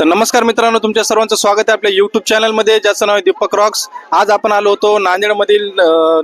तर नमस्कार मित्रांनो तुमच्या सर्वांचं स्वागत आहे आपल्या युट्यूब चॅनलमध्ये ज्याचं नाव आहे दीपक रॉक्स आज आपण आलो होतो नांदेडमधील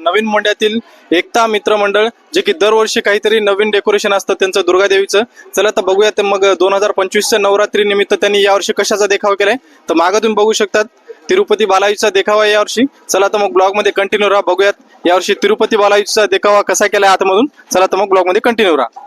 नवीन मोंड्यातील एकता मित्र मंडळ जे की दरवर्षी काहीतरी नवीन डेकोरेशन असतं त्यांचं दुर्गादेवीचं चला तर बघूया ते मग दोन हजार पंचवीसच्या नवरात्री निमित्त त्यांनी यावर्षी कशाचा देखाव केलाय. तर मागं तुम्ही बघू शकतात तिरुपती बालाजीचा देखावा आहे यावर्षी. चला तर मग ब्लॉगमध्ये कंटिन्यू राहा बघूयात यावर्षी तिरुपती बालाजीचा देखावा कसा केलाय आतमधून. चला तर मग ब्लॉगमध्ये कंटिन्यू राहा.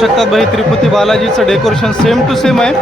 शकतात भाई. तिरुपती बालाजीचं डेकोरेशन सेम टू सेम आहे.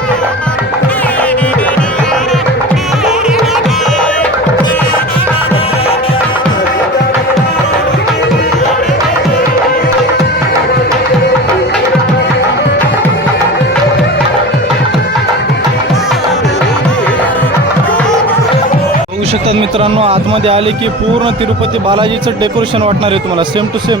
शकतात मित्रांनो. आतमध्ये आले की पूर्ण तिरुपती बालाजीचं डेकोरेशन वाटणार आहे तुम्हाला. सेम टू सेम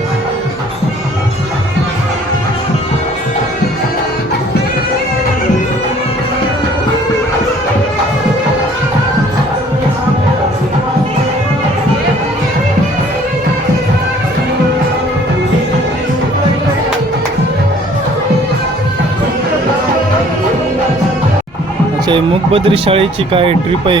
अच्छा मुखबद्री शाळेची काय ट्रिप आहे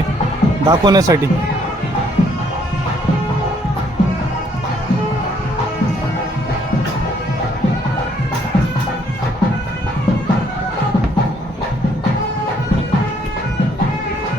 दाखवण्यासाठी?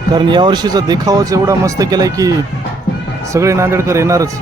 कारण यावर्षीचा देखावाच एवढा मस्त केलाय की सगळे नांदेडकर येणारच.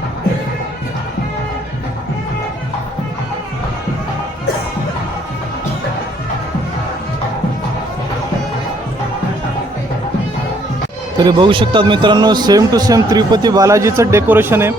तरी बघू शकतात मित्रांनो सेम टू सेम तिरुपती बालाजीचं डेकोरेशन आहे.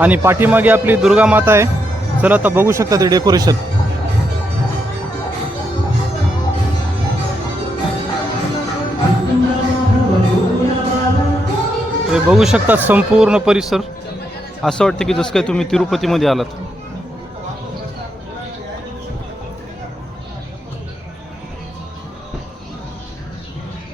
आणि पाठीमागे आपली दुर्गा माता आहे. चला आता बघू शकता ते डेकोरेशन हे बघू शकता संपूर्ण परिसर. असं वाटतं की जसं काय तुम्ही तिरुपतीमध्ये आलात.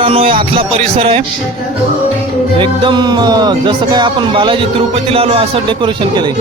मित्रांनो हे आतला परिसर आहे. एकदम जसं काय आपण बालाजी तिरुपतीला आलो असं डेकोरेशन केलंय.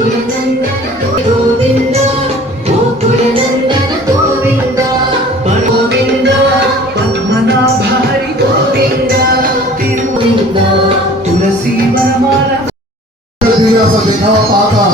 देखावा पाहता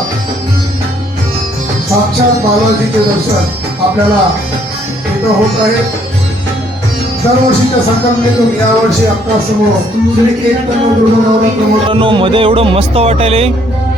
साक्षात बालाजीचे दर्शन आपल्याला इथं होत आहे. दरवर्षीच्या संकल्पनेतून यावर्षी श्री मित्रांनो मध्ये एवढं मस्त वाटायले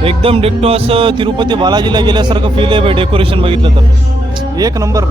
एकदम डिक्टो असं तिरुपती बालाजीला गेल्यासारखं फील आहे डेकोरेशन बघितलं तर. एक नंबर.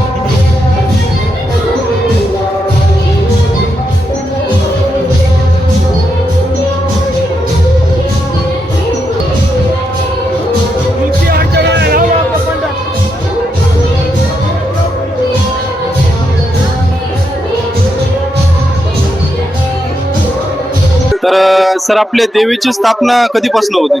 सर आपल्या देवीची स्थापना कधीपासून होती?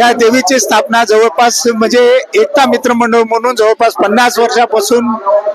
या देवीची स्थापना जवळपास म्हणजे एकता मित्रमंडळ म्हणून जवळपास पन्नास वर्षापासून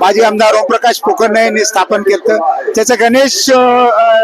माजी आमदार ओमप्रकाश पोकर्णे यांनी स्थापन केलं. त्याचं गणेश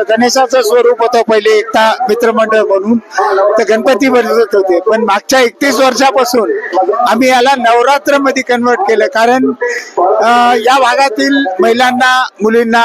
गणेशाचं स्वरूप होतं पहिले एकता मित्रमंडळ म्हणून. तर गणपती बसत होते. पण मागच्या एकतीस वर्षापासून आम्ही याला नवरात्रमध्ये कन्वर्ट केलं. कारण या भागातील महिलांना मुलींना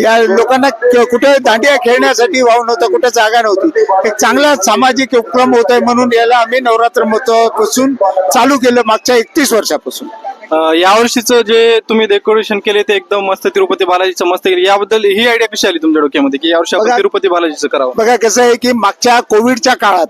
या लोकांना कुठे दांडिया खेळण्यासाठी वाव नव्हता कुठे जागा नव्हती. एक चांगला सामाजिक उपक्रम होत आहे म्हणून याला आम्ही नवरात्र महोत्सवापासून चालू केलं मागच्या एकतीस वर्षापासून. अं, यावर्षीचं जे तुम्ही डेकोरेशन केले ते एकदम मस्त तिरुपती बालाजीचं मस्त केलं. याबद्दल ही आयडिया कशी आली तुमच्या डोक्यामध्ये की यावर्षी आपण बघा- तिरुपती बालाजीचं करावं? बघा कसं आहे की मागच्या कोविडच्या काळात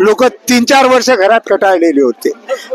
लोक तीन चार वर्ष घरात कटाळलेले होते.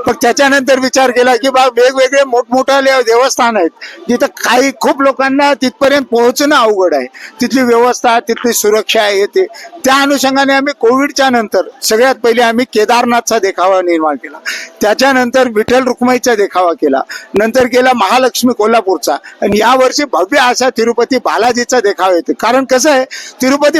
मग त्याच्यानंतर विचार केला की बा वेगवेगळे मोठमोठाले देवस्थान आहेत. जिथं काही खूप लोकांना तिथपर्यंत पोहोचणं अवघड आहे. तिथली व्यवस्था तिथली सुरक्षा आहे ते त्या अनुषंगाने आम्ही कोविडच्या नंतर सगळ्यात पहिले आम्ही केदारनाथचा देखावा निर्माण केला. त्याच्यानंतर विठ्ठल रुक्माईचा देखावा केला. नंतर केला महालक्ष्मी कोल्हापूरचा. आणि यावर्षी भव्य असा तिरुपती बालाजीचा देखावा येतो. कारण कसं आहे तिरुपती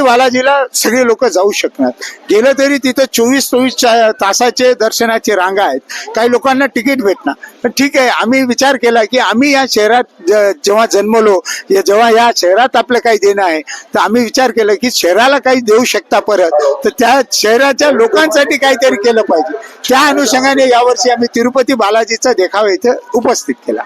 बालाजीला सगळे लोक जाऊ शकणार. गेलं तरी तिथं चोवीस चोवीस तासाचे दर्शनाची रांगा आहेत. काही लोकांना तिकीट भेटणार. पण ठीक आहे आम्ही विचार केला की आम्ही या शहरात जेव्हा जन्मलो जेव्हा या शहरात आपलं काही देणं आहे तर आम्ही विचार केला की शहराला काही देऊ शकतो परत तर त्या शहराच्या लोकांसाठी काहीतरी केलं पाहिजे. त्या अनुषंगाने यावर्षी आम्ही तिरुपती बालाजीचा देखावा इथं उपस्थित केला.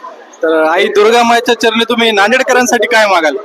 तर आई दुर्गा मातेच्या चरणी तुम्ही नांदेडकरांसाठी काय मागाल?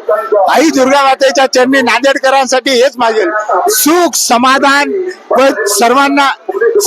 आई दुर्गा मातेच्या चरणी नांदेडकरांसाठी हेच मागेल. सुख समाधान व सर्वांना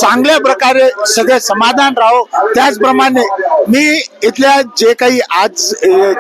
चांगल्या प्रकारे सगळे समाधान राहो. त्याचप्रमाणे मी इथल्या जे काही आज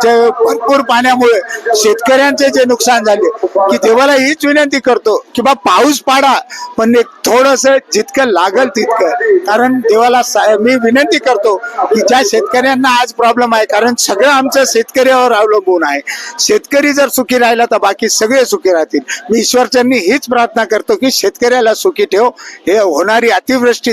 जे भरपूर पाण्यामुळे शेतकऱ्यांचे जे नुकसान झाले की देवाला हीच विनंती करतो की बा पाऊस पाडा पण एक थोडस जितकं लागल तितकं. कारण देवाला सा- मी विनंती करतो की ज्या शेतकऱ्यांना आज प्रॉब्लेम आहे कारण सगळं आमचं शेतकऱ्यावर अवलंबून आहे. शेतकरी जर सुखी राहिला तर बाकी सगळे सुखी राहतील. मी ईश्वरच्यांनी हीच प्रार्थना करतो की शेतकऱ्याला सुखी ठेव. हे होणारी अतिवृष्टी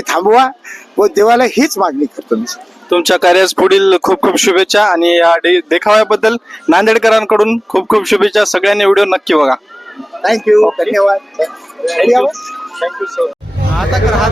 थांबवा व देवाला हीच मागणी करतो मी. तुमच्या कार्यास पुढील खूप खूप शुभेच्छा आणि या डे- देखाव्याबद्दल नांदेडकरांकडून खूप खूप शुभेच्छा. सगळ्यांनी व्हिडिओ नक्की बघा. थँक्यू धन्यवाद. आता कर हात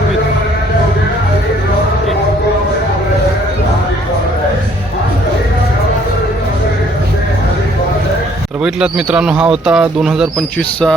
तर बघितलात मित्रांनो हा होता दोन हजार पंचवीसचा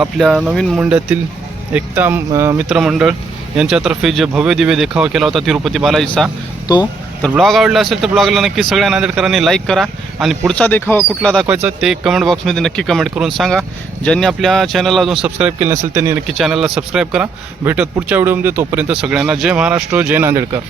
आपल्या नवीन मुंड्यातील एकता अं, मित्रमंडळ. यांच्यातर्फे जे भव्य दिव्य देखावा केला होता तिरुपती बालाजीचा तो. तर ब्लॉग आवडला असेल तर ब्लॉगला नक्की सगळ्या नांदेडकरांनी लाईक करा. आणि पुढचा देखावा कुठला दाखवायचा ते कमेंट बॉक्समध्ये नक्की कमेंट करून सांगा. ज्यांनी आपल्या चॅनलला अजून सबस्क्राईब केलं नसेल त्यांनी नक्की चॅनलला सबस्क्राईब करा. भेटत पुढच्या व्हिडिओमध्ये तोपर्यंत सगळ्यांना जय महाराष्ट्र जय नांदेडकर.